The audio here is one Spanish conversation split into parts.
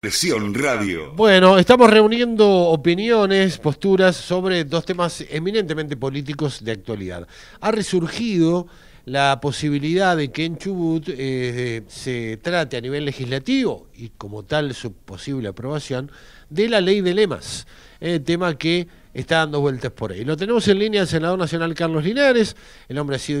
Presión Radio. Bueno, estamos reuniendo opiniones, posturas sobre dos temas eminentemente políticos de actualidad. Ha resurgido la posibilidad de que en Chubut eh, se trate a nivel legislativo y como tal su posible aprobación de la ley de lemas, eh, tema que está dando vueltas por ahí. Lo tenemos en línea el senador nacional Carlos Linares, el hombre ha sido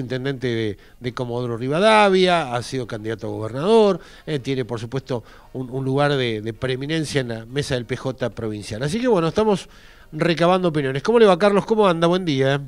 intendente de, Comodoro Rivadavia, ha sido candidato a gobernador, eh, tiene por supuesto un, lugar de, preeminencia en la mesa del PJ provincial. Así que bueno, estamos recabando opiniones. ¿Cómo le va Carlos? ¿Cómo anda? Buen día.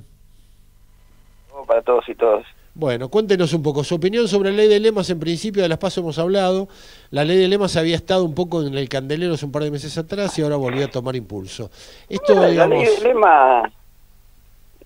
Para todos y todas. Bueno, cuéntenos un poco su opinión sobre la ley de lemas. En principio de las pasos hemos hablado. La ley de lemas había estado un poco en el candelero hace un par de meses atrás y ahora volvió a tomar impulso. Esto, La ley de lemas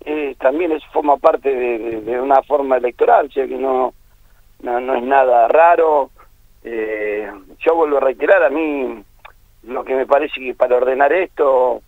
eh, también es, forma parte de, una forma electoral, o sea que no, no, es nada raro. Eh, yo vuelvo a reiterar, a mí lo que me parece que para ordenar esto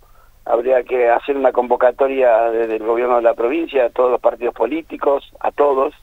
habría que hacer una convocatoria desde el gobierno de la provincia a todos los partidos políticos, a todos,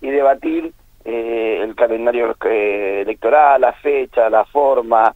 y debatir eh, el calendario eh, electoral, la fecha, la forma.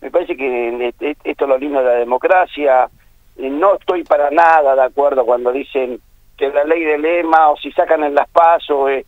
Me parece que esto es lo lindo de la democracia. No estoy para nada de acuerdo cuando dicen que la ley de lema o si sacan en las pasos es,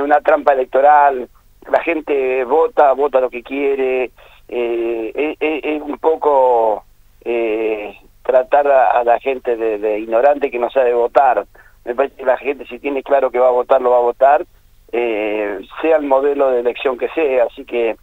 una trampa electoral. La gente vota, vota lo que quiere. Eh, es, un poco eh, tratar a, la gente de, ignorante que no sabe votar. Me parece que la gente si tiene claro que va a votar, lo va a votar, eh, sea el modelo de elección que sea. Así que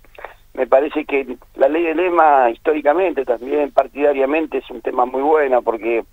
me parece que la ley de lema históricamente, también partidariamente, es un tema muy bueno porque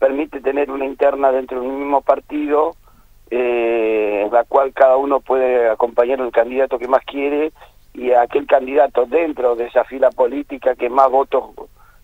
permite tener una interna dentro de un mismo partido eh, en la cual cada uno puede acompañar al candidato que más quiere y a aquel candidato dentro de esa fila política que más votos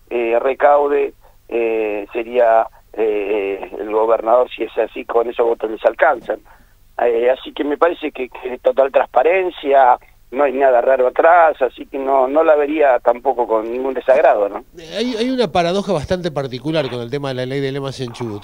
eh, recaude eh, sería eh, el gobernador si es así, con esos votos les alcanzan. Eh, así que me parece que, que total transparencia, no hay nada raro atrás, así que no, no la vería tampoco con ningún desagrado. ¿no? Hay, hay una paradoja bastante particular con el tema de la ley de lemas en Chubut.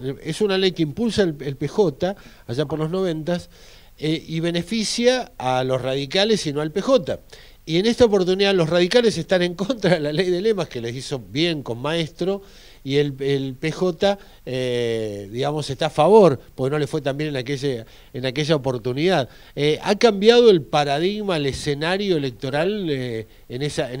es una ley que impulsa el, PJ, allá por los noventas, y beneficia a los radicales y no al PJ. Y en esta oportunidad los radicales están en contra de la ley de lemas, que les hizo bien con Maestro, y el, el PJ, eh, digamos, está a favor, porque no le fue tan bien en aquella, en aquella oportunidad. Eh, ¿Ha cambiado el paradigma, el escenario electoral eh, en, esa, en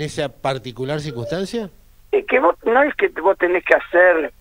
esa particular circunstancia? Es que vos, no es que vos tenés que hacer...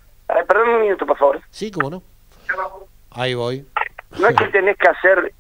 perdón un minuto, por favor. Sí, cómo no. Ahí voy. No es que tenés que hacer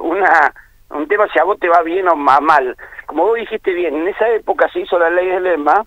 una un tema si a vos te va bien o mal. Como vos dijiste bien, en esa época se hizo la ley del lema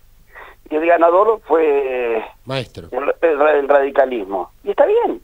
y el ganador fue Maestro. El, radicalismo. Y está bien.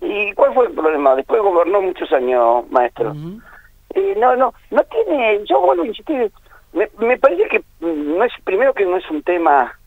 ¿Y cuál fue el problema? Después gobernó muchos años Maestro. no, no, no tiene, yo vuelvo a insistir, me, me parece que no es, primero que no es un tema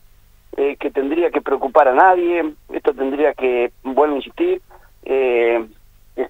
eh, que tendría que preocupar a nadie, esto tendría que, vuelvo a insistir, eh,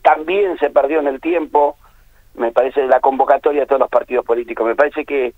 también se perdió en el tiempo, me parece la convocatoria de todos los partidos políticos. Me parece que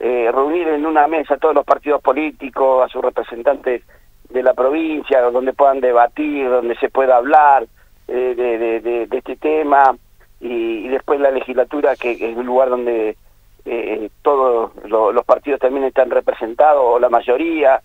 eh, reunir en una mesa a todos los partidos políticos, a sus representantes de la provincia, donde puedan debatir, donde se pueda hablar eh, de, este tema, y, después la legislatura, que, es un lugar donde eh, todos los partidos también están representados, o la mayoría,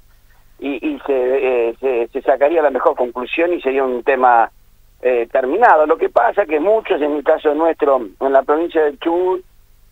y, y se, se, se sacaría la mejor conclusión y sería un tema eh, terminado. Lo que pasa que muchos, en el caso nuestro, en la provincia de Chubut,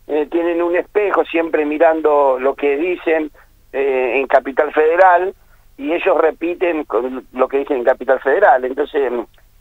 eh, tienen un espejo siempre mirando lo que dicen eh, en Capital Federal y ellos repiten lo que dicen en Capital Federal. Entonces,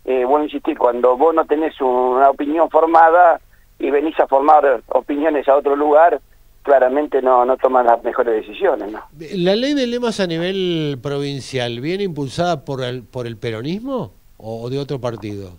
eh, bueno, insistir, cuando vos no tenés una opinión formada y venís a formar opiniones a otro lugar, claramente no, no toman las mejores decisiones. ¿no? ¿La ley de lemas a nivel provincial viene impulsada por el, por el peronismo? O de otro partido?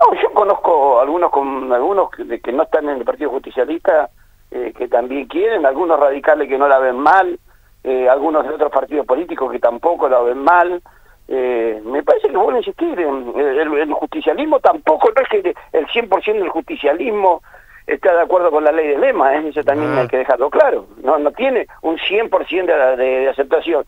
No, yo conozco algunos con algunos que, que no están en el Partido Justicialista eh, que también quieren, algunos radicales que no la ven mal, eh, algunos de otros partidos políticos que tampoco la ven mal. Eh, me parece que vuelvo a insistir, el, el, justicialismo tampoco, no es que el 100% del justicialismo está de acuerdo con la ley de lema, eso también ah. hay que dejarlo claro, no no tiene un 100% de, de aceptación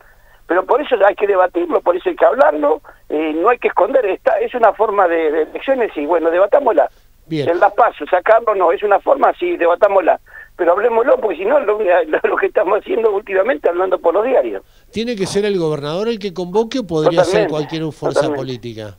pero por eso hay que debatirlo, por eso hay que hablarlo, eh, no hay que esconder, esta es una forma de, elecciones y bueno, debatámosla. Bien. En la paso, sacarlo no, es una forma, sí, debatámosla. pero hablemoslo, porque si no, lo, lo, que estamos haciendo últimamente hablando por los diarios. ¿Tiene que ser el gobernador el que convoque o podría ser cualquier fuerza política?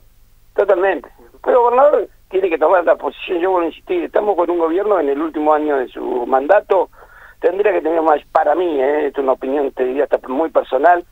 Totalmente. El gobernador tiene que tomar la posición, yo voy a insistir, estamos con un gobierno en el último año de su mandato, tendría que tener más, para mí, eh, es una opinión, te diría, hasta muy personal,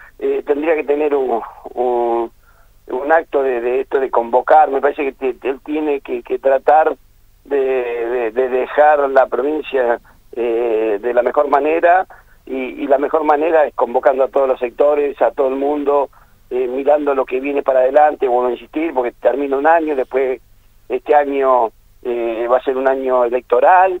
eh, tendría que tener un, un, acto de, esto de convocar, me parece que él tiene que, tratar de, dejar la provincia eh, de la mejor manera y, la mejor manera es convocando a todos los sectores, a todo el mundo, mirando lo que viene para adelante, bueno, insistir, porque termina un año, después este año va a ser un año electoral,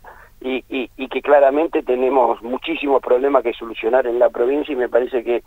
y, y, que claramente tenemos muchísimos problemas que solucionar en la provincia y me parece que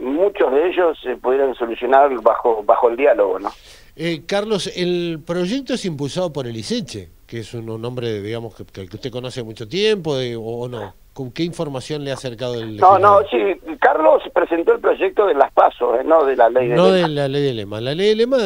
muchos de ellos se pudieran solucionar bajo bajo el diálogo, ¿no? Eh, Carlos, el proyecto es impulsado por el ISECHE, que es un nombre, digamos, que, que usted conoce mucho tiempo, o no. ¿Con qué información le ha acercado el No, no, sí, Carlos presentó el proyecto de las pasos, eh, no de la ley de No de la ley de lema. La ley de lema,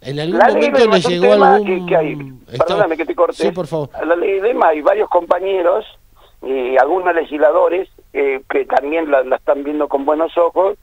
en algún momento le llegó algún... Que, hay, perdóname que te corte. Sí, por favor. La ley de lema hay varios compañeros y algunos legisladores eh, que también la, están viendo con buenos ojos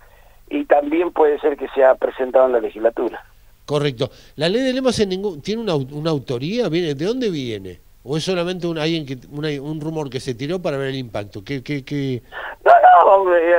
y también puede ser que sea presentado en la legislatura. Correcto. ¿La ley de lema tiene una, una autoría? ¿Viene, ¿De dónde viene? ¿O es solamente un, alguien que, un rumor que se tiró para ver el impacto? ¿Qué, qué, qué... No, no, eh,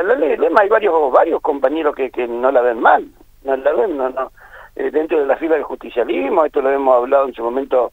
hay varios varios compañeros que, que no la ven mal, no la ven, no, no. Eh, dentro de la fila del justicialismo, esto lo hemos hablado en su momento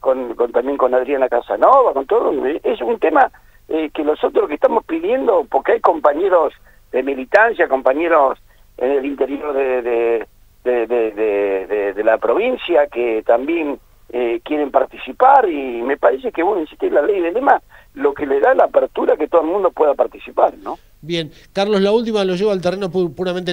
con, con también con Adriana Casanova, con todo, es un tema eh, que nosotros que estamos pidiendo, porque hay compañeros de militancia, compañeros en el interior de, de, de, de, de la provincia que también eh, quieren participar y me parece que, bueno, insistir, la ley de lema lo que le da la apertura que todo el mundo pueda participar, ¿no? Bien, Carlos, la última lo llevo al terreno puramente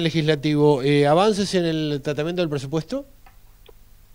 legislativo. Eh, ¿Avances en el tratamiento del presupuesto?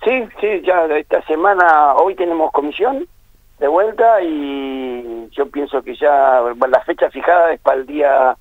Sí, sí, ya esta semana, hoy tenemos comisión de vuelta y yo pienso que ya la fecha fijada es para el día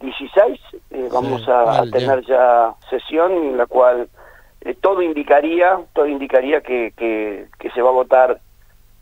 16, eh, vamos a, tener ya sesión en la cual eh, todo indicaría todo indicaría que, que, se va a votar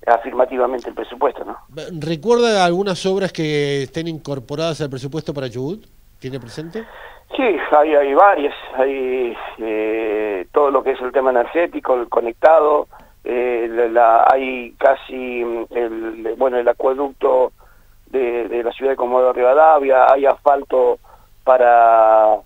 afirmativamente el presupuesto, ¿no? ¿Recuerda algunas obras que estén incorporadas al presupuesto para Chubut? ¿Tiene presente? Sí, hay, hay varias. Hay eh, todo lo que es el tema energético, el conectado. Eh, la, hay casi el, bueno el acueducto de, de la ciudad de Comodoro Rivadavia. Hay asfalto para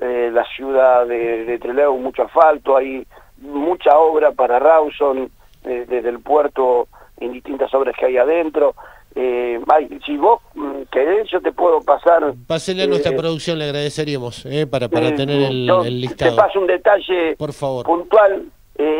eh, la ciudad de, de Trelew, mucho asfalto, hay mucha obra para Rawson, eh, desde el puerto, en distintas obras que hay adentro. Eh, si vos mm, querés, yo te puedo pasar... Pásele a nuestra producción, le agradeceríamos, para, para tener el, el, listado. Te paso un detalle Por favor. puntual.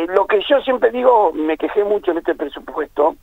lo que yo siempre digo, me quejé mucho en este presupuesto,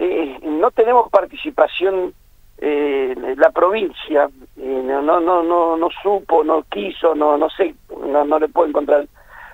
no tenemos participación eh, la provincia eh, no, no no no supo no quiso no no sé no, no le puedo encontrar.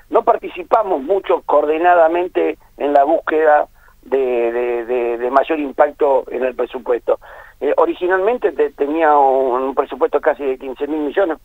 No participamos mucho coordinadamente en la búsqueda de, de, mayor impacto en el presupuesto. Eh, originalmente tenía un, presupuesto casi de 15 mil millones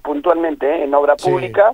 puntualmente eh, en obra pública.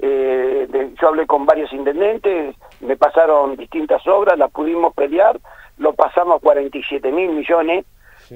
Yo hablé con varios intendentes me pasaron distintas obras las pudimos pelear lo pasamos a 47 mil millones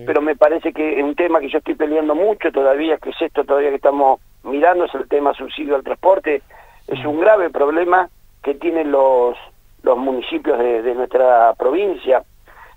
pero me parece que un tema que yo estoy peleando mucho todavía, que es esto todavía que estamos mirando, es el tema subsidio al transporte, es un grave problema que tienen los, los municipios de, nuestra provincia.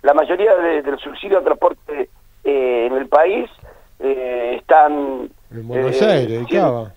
La mayoría del subsidio al transporte eh, en el país eh, están... En Buenos eh, Aires, Cava.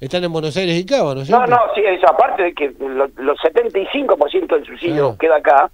Están en Buenos Aires y Cava, ¿no? No, no, sí, eso aparte de que los 75% del subsidio queda acá,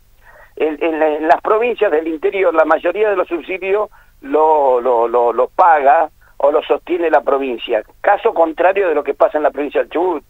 en, las provincias del interior la mayoría de los subsidios lo, lo, lo, paga o lo sostiene la provincia. Caso contrario de lo que pasa en la provincia del Chubut.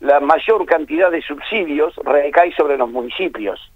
La mayor cantidad de subsidios recae sobre los municipios.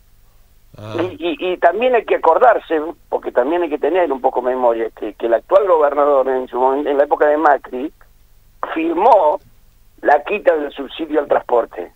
Ah. Y, y, también hay que acordarse, porque también hay que tener un poco memoria, que, que el actual gobernador en, su, en la época de Macri firmó la quita del subsidio al transporte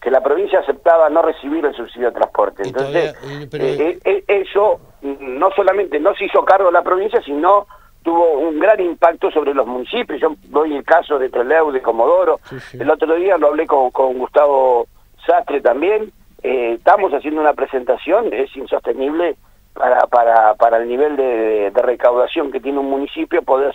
que la provincia aceptaba no recibir el subsidio de transporte. Entonces, eh, eh, eh, eso no solamente no se hizo cargo de la provincia, sino tuvo un gran impacto sobre los municipios. Yo doy el caso de Trelew, de Comodoro. El otro día lo hablé con, con Gustavo Sastre también. estamos haciendo una presentación, es insostenible para, para, para el nivel de, recaudación que tiene un municipio poder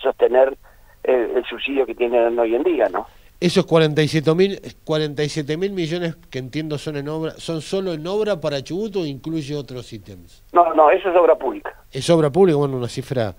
sostener el, subsidio que tienen hoy en día, ¿no? Esos 47 mil 47 mil millones que entiendo son en obra, ¿son solo en obra para Chubut o incluye otros ítems? No, no, eso es obra pública. Es obra pública, bueno, una cifra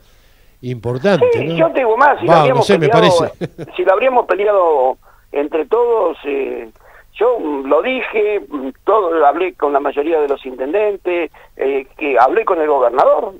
importante. Sí, yo te digo más, si, lo habríamos peleado, si lo habríamos peleado entre todos, eh, yo lo dije, todo hablé con la mayoría de los intendentes, eh, que hablé con el gobernador,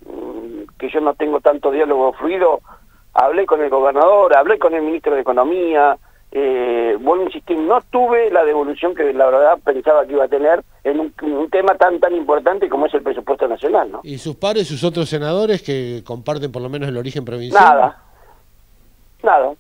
que yo no tengo tanto diálogo fluido, hablé con el gobernador, hablé con el ministro de Economía, eh, vuelvo a insistir, no tuve la devolución que la verdad pensaba que iba a tener en un, tema tan tan importante como es el presupuesto nacional. ¿no? ¿Y sus pares, sus otros senadores que comparten por lo menos el origen provincial? Nada, nada,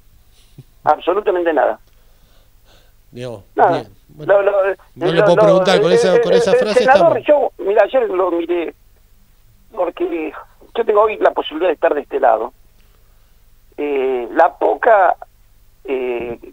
absolutamente nada. Digo, nada. no le puedo preguntar con esa, con esa frase. Senador, yo, mira, ayer lo miré porque yo tengo hoy la posibilidad de estar de este lado. Eh, la poca eh, eh,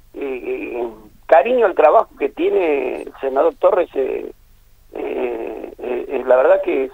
cariño al trabajo que tiene el senador Torres, eh, eh, la verdad que es,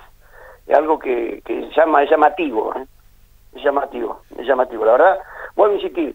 algo que, que llama, llamativo, es llamativo, es llamativo. La verdad, vuelvo a insistir,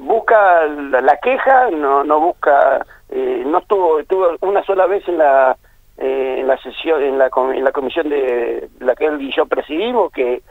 busca la, queja, no, no busca, no estuvo, estuvo una sola vez en la en la sesión, en la, en la comisión de la que él y yo presidimos, que,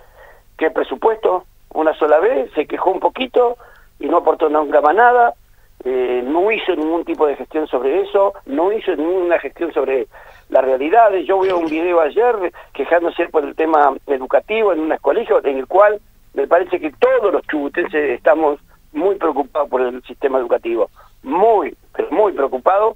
que presupuesto, una sola vez, se quejó un poquito, y no aportó nunca más nada, eh, no hizo ningún tipo de gestión sobre eso, no hizo ninguna gestión sobre las realidades. Yo veo un video ayer quejándose por el tema educativo en un colegio en el cual me parece que todos los chubutenses estamos muy preocupados por el sistema educativo, muy, pero muy preocupados,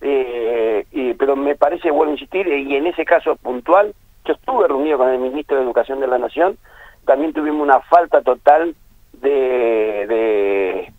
eh, pero me parece, bueno insistir, y en ese caso puntual, yo estuve reunido con el ministro de Educación de la Nación, también tuvimos una falta total de,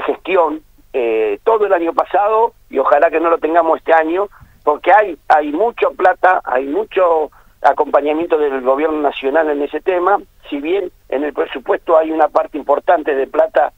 gestión eh, todo el año pasado y ojalá que no lo tengamos este año porque hay hay mucho plata hay mucho acompañamiento del gobierno nacional en ese tema si bien en el presupuesto hay una parte importante de plata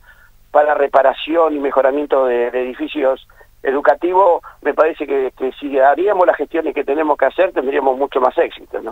para reparación y mejoramiento de, edificios educativos me parece que, que, si haríamos las gestiones que tenemos que hacer tendríamos mucho más éxito ¿no?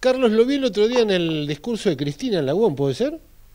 Carlos lo vi el otro día en el discurso de Cristina en Lagún ¿puede ser?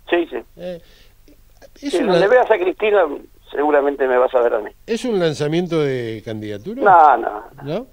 Sí, sí. Eh, donde veas a Cristina, seguramente me vas a ver a mí. ¿Es un lanzamiento de candidatura? No, no. ¿No?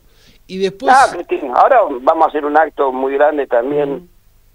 Y después... Ah, Cristina. Ahora vamos a hacer un acto muy grande también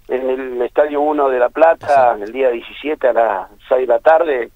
en el Estadio 1 de La Plata, el día 17 a las 6 de la tarde.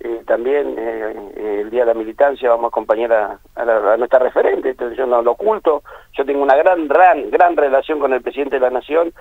Eh, también eh, el día de la militancia vamos a acompañar a, a, nuestra referente, entonces yo no lo oculto, yo tengo una gran, gran, gran relación con el presidente de la Nación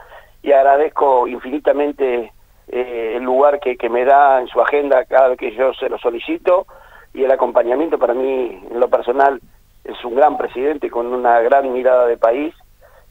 y agradezco infinitamente eh, el lugar que, que me da en su agenda cada vez que yo se lo solicito y el acompañamiento para mí en lo personal es un gran presidente con una gran mirada de país,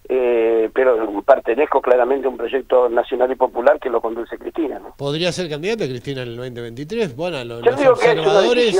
eh, pero pertenezco claramente a un proyecto nacional y popular que lo conduce Cristina. ¿no? ¿Podría ser candidata Cristina en el 2023? Bueno, los observadores,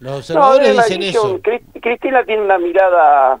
los observadores dicen eso. Cristina tiene una mirada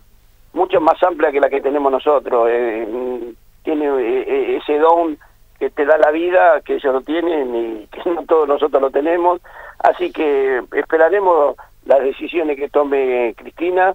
mucho más amplia que la que tenemos nosotros, eh, tiene ese don que te da la vida, que ellos lo tienen y que no todos nosotros lo tenemos. Así que esperaremos las decisiones que tome Cristina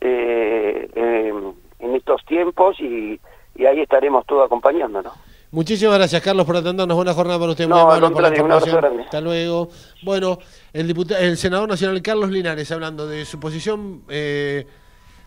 eh, en estos tiempos y, ahí estaremos todos acompañándonos. Muchísimas gracias, Carlos, por atendernos. Buena jornada para usted. No, por la información. Hasta luego. Bueno, el, diputado, el senador nacional Carlos Linares hablando de su posición eh,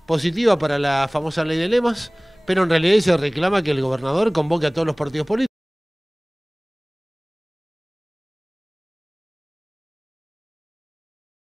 positiva para la famosa ley de lemas, pero en realidad se reclama que el gobernador convoque a todos los partidos políticos.